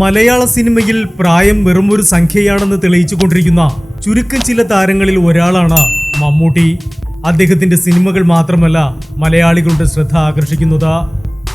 മലയാള സിനിമയിൽ പ്രായം വെറും ഒരു സംഖ്യയാണെന്ന് തെളിയിച്ചു കൊണ്ടിരിക്കുന്ന ചുരുക്കം ചില താരങ്ങളിൽ ഒരാളാണ് മമ്മൂട്ടി. അദ്ദേഹത്തിന്റെ സിനിമകൾ മാത്രമല്ല മലയാളികളുടെ ശ്രദ്ധ ആകർഷിക്കുന്നത്.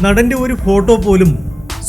നടന്റെ ഒരു ഫോട്ടോ പോലും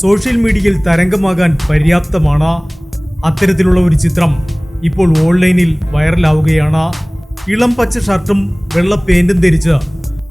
സോഷ്യൽ മീഡിയയിൽ തരംഗമാകാൻ പര്യാപ്തമാണ്. അത്തരത്തിലുള്ള ഒരു ചിത്രം ഇപ്പോൾ ഓൺലൈനിൽ വൈറലാവുകയാണ്. ഇളം പച്ച ഷർട്ടും വെള്ള പെയിന്റും ധരിച്ച്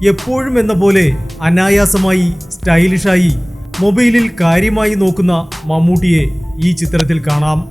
എപ്പോഴും എന്ന പോലെ അനായാസമായി സ്റ്റൈലിഷായി മൊബൈലിൽ കാര്യമായി നോക്കുന്ന മമ്മൂട്ടിയെ ഈ ചിത്രത്തിൽ കാണാം.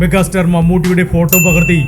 മെഗാസ്റ്റാർ മമ്മൂട്ടിയുടെ ഫോട്ടോ പകർത്തി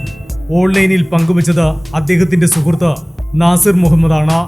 ഓൺലൈനിൽ പങ്കുവച്ചത് അദ്ദേഹത്തിന്റെ സുഹൃത്ത് നാസിർ മുഹമ്മദാണ്.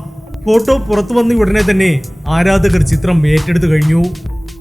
ഫോട്ടോ പുറത്തു വന്ന ഉടനെ തന്നെ ആരാധകർ ചിത്രം ഏറ്റെടുത്തു കഴിഞ്ഞു.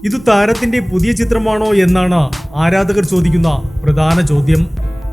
ഇത് താരത്തിന്റെ പുതിയ ചിത്രമാണോ എന്നാണ് ആരാധകർ ചോദിക്കുന്ന പ്രധാന ചോദ്യം.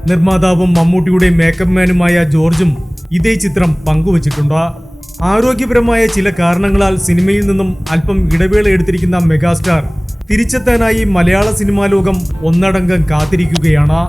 നിർമ്മാതാവും മമ്മൂട്ടിയുടെ മേക്കപ്പ് മാനുമായ ജോർജും ഇതേ ചിത്രം പങ്കുവച്ചിട്ടുണ്ട്. ആരോഗ്യപരമായ ചില കാരണങ്ങളാൽ സിനിമയിൽ നിന്നും അല്പം ഇടവേള എടുത്തിരിക്കുന്ന മെഗാസ്റ്റാർ തിരിച്ചെത്താനായി മലയാള സിനിമാ ലോകം ഒന്നടങ്കം കാത്തിരിക്കുകയാണ്.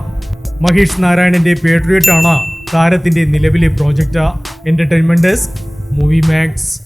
മഹേഷ് നാരായണന്റെ പേട്രിയറ്റാണ് താരത്തിന്റെ നിലവിലെ project entertainment desk movie max